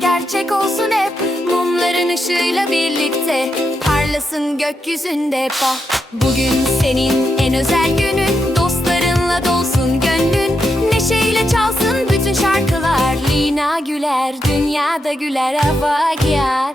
gerçek olsun hep. Mumların ışığıyla birlikte Parlasın gökyüzünde bak Bugün senin en özel günün Dostlarınla dolsun gönlün. Neşeyle çalsın bütün şarkılar Lina güler, dünyada güler hava giyar.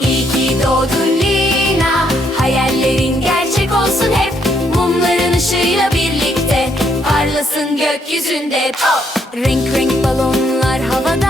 İyi ki doğdun Lina Hayallerin gerçek olsun hep. Mumların ışığıyla birlikte Parlasın gökyüzünde pop Renk renk balonlar havada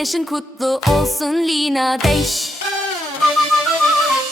yaşın kutlu olsun Lina. Deş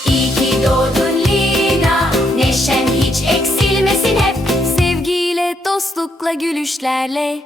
İyi ki doğdun Lina. Neşen hiç eksilmesin hep. Sevgiyle, dostlukla, gülüşlerle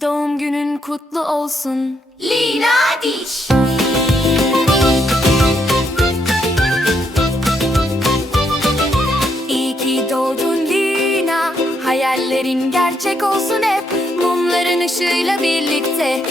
Doğum günün kutlu olsun. Lina Diş. İyi ki doğdun Lina. Hayallerin gerçek olsun hep. Mumların ışığıyla birlikte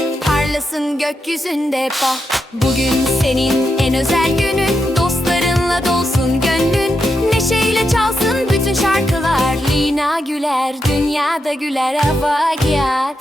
Parlasın gökyüzünde bak Bugün senin en özel günün Dostlarınla dolsun gönlün. Neşeyle çalsın bütün şarkılar. Lina güler, dünyada güler hava giyer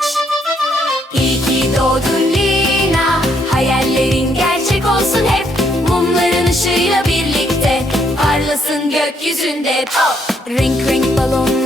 İyi ki doğdun Lina Hayallerin gerçek olsun hep. Mumların ışığıyla birlikte Parlasın gökyüzünde pop Renk renk balonlar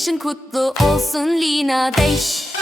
yaşın kutlu olsun Lina Deş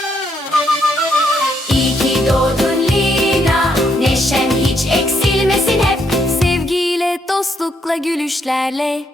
İyi ki doğdun Lina. Neşen hiç eksilmesin hep. Sevgiyle, dostlukla, gülüşlerle.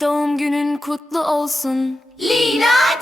Doğum günün kutlu olsun. Lina